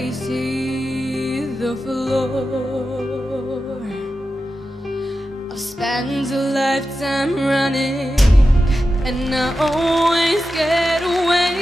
I see the floor I've a lifetime running And I always get away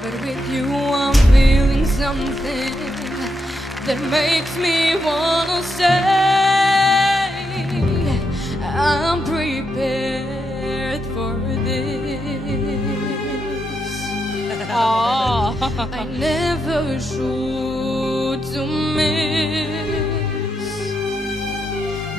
But with you I'm feeling something That makes me wanna stay I'm prepared for this oh. I never should to miss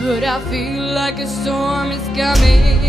But I feel like a storm is coming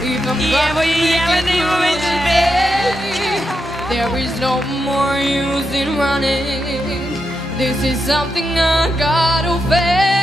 If I'm yeah, There is no more use in running This is something I gotta face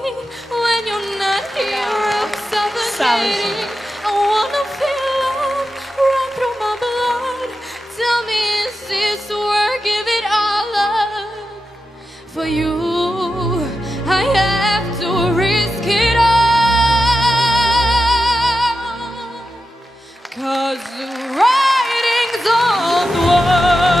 Cause the writing's on the wall.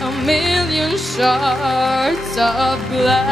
A million shards of glass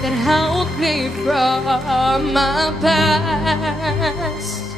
that held me from my past.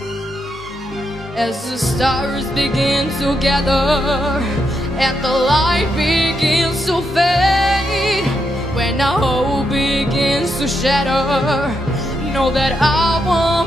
As the stars begin to gather and the light begins to fade when our hope begins to shatter know that I won't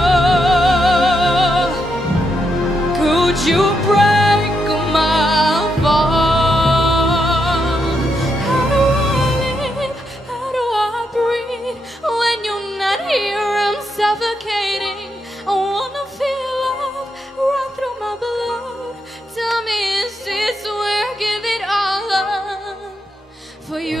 for you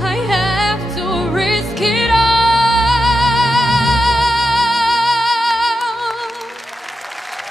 I have to risk it all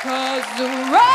Cause the road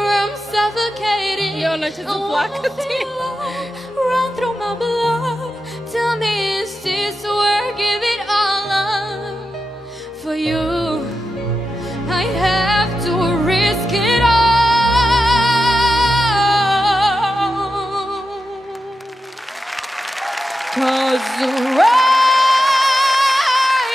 suffocating. Yo, no, she's a black Run through my blood. Tell me, is this all up for you? I have to risk it all.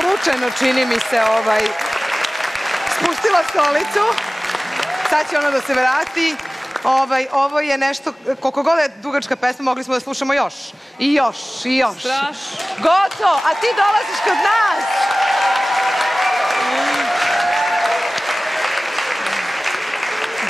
slučajno, čini mi se, ovaj, spustila stolicu. Sad će ona da se vrati. Ovaj, ovo je nešto, koliko god je dugačka pesma, mogli smo da slušamo još. I još, i još. Straš. Goto, a ti dolaziš kod nas!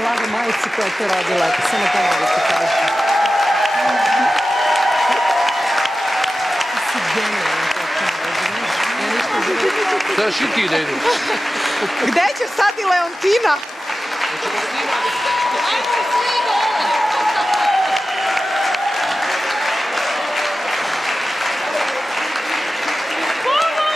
Blago majici koja je to radila, samo to mogu se kažem. Ti si Sada še ti ide? Gde će sad i Leontina?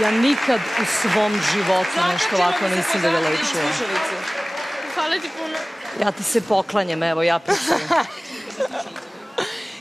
Ja nikad u svom životu nešto ovako nisam da je lečio. Hvala ti puno. Ja ti se poklanjam, evo, ja pričam.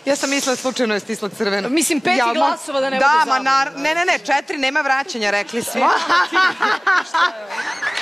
Ja sam mislila slučajno je da stisla crveno. Mislim, peti ja, glasova da ne da, bude zabavno. Da, ma ne, ne, ne, znači. četiri, nema vraćanja, rekli smo.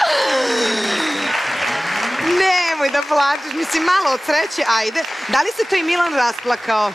Nemoj da plačeš, mislim, malo od sreće, ajde. Da li se to i Milan rasplakao?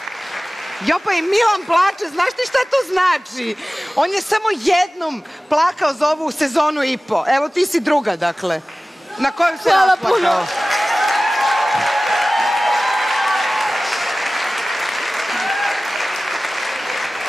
Jo, pa i Milan plače, znaš ti šta to znači? On je samo jednom plakao za ovu sezonu i po. Evo, ti si druga, dakle. Na kojem se rasplakao? Hvala puno.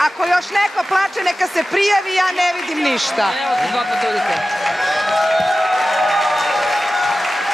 Ako još neko plače, neka se prijavi, ja ne vidim ništa. Evo dva potudite.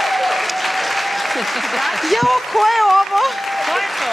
Jao, ko je ovo? Ko je to?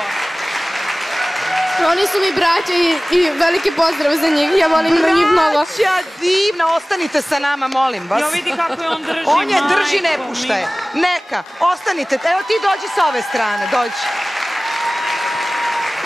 Oni su mi braća i, veliki pozdrav za njih. Ja volim braća, njih mnogo. Braća, divna, ostanite sa nama, molim vas. Jo, vidi kako je on drži. On je drži, ne pušta je. Neka, ostanite. Evo ti dođi sa ove strane, dođi.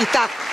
I tako.